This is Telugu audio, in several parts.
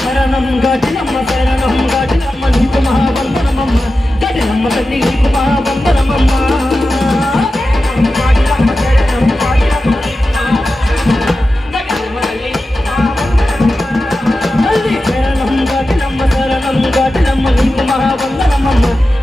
శరణం గజనమ్మ శరణం గజనమ్మ నీకు మహాబంధనమమ్మ గజనమ్మ తల్లి నీకు మహాబంధనమమ్మ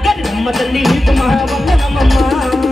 గజనమ్మ తల్లి నీకు మహాబంధనమమ్మ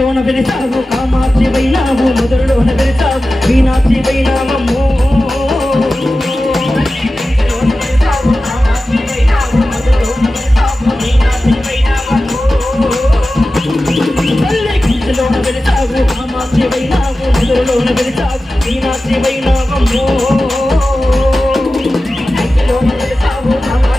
వీధిలోన వెలిసావు కామాక్షి వైనావు మొదలులోన వెలిసావు మీనాక్షి వైనామమ్మో.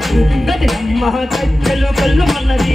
ఉన్నది అమ్మ కట్టెలు కళ్ళు అన్నది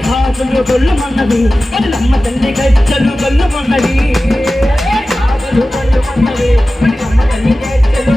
కాదులు కళ్ళు అన్నది కళ్ళమ్మ తల్లి కట్టెలు కళ్ళు అన్నది కాదులు కళ్ళు అన్నది కళ్ళమ్మ తల్లి కట్టెలు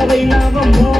అమ్మవైనావమ్మో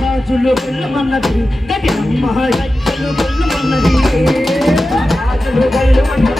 రాజులు పిల్లమన్నది గది అమ్మ రాజులు పిల్లమన్నది రాజులు పిల్లమన్నది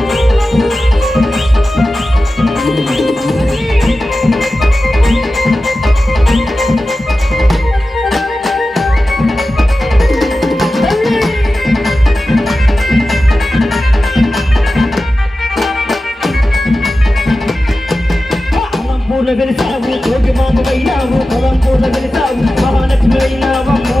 కూడా వెలిసావు తోటి మామవైనావు కవం కూడా వెలిసావు మహాలక్ష్మి అయినావమ్మో.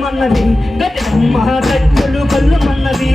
కళ్ళమన్నవి గజమ్మ కళ్ళు మన్నది.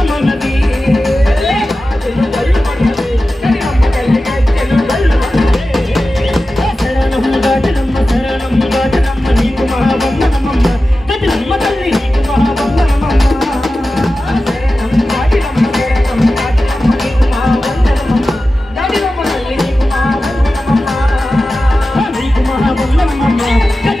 no, no,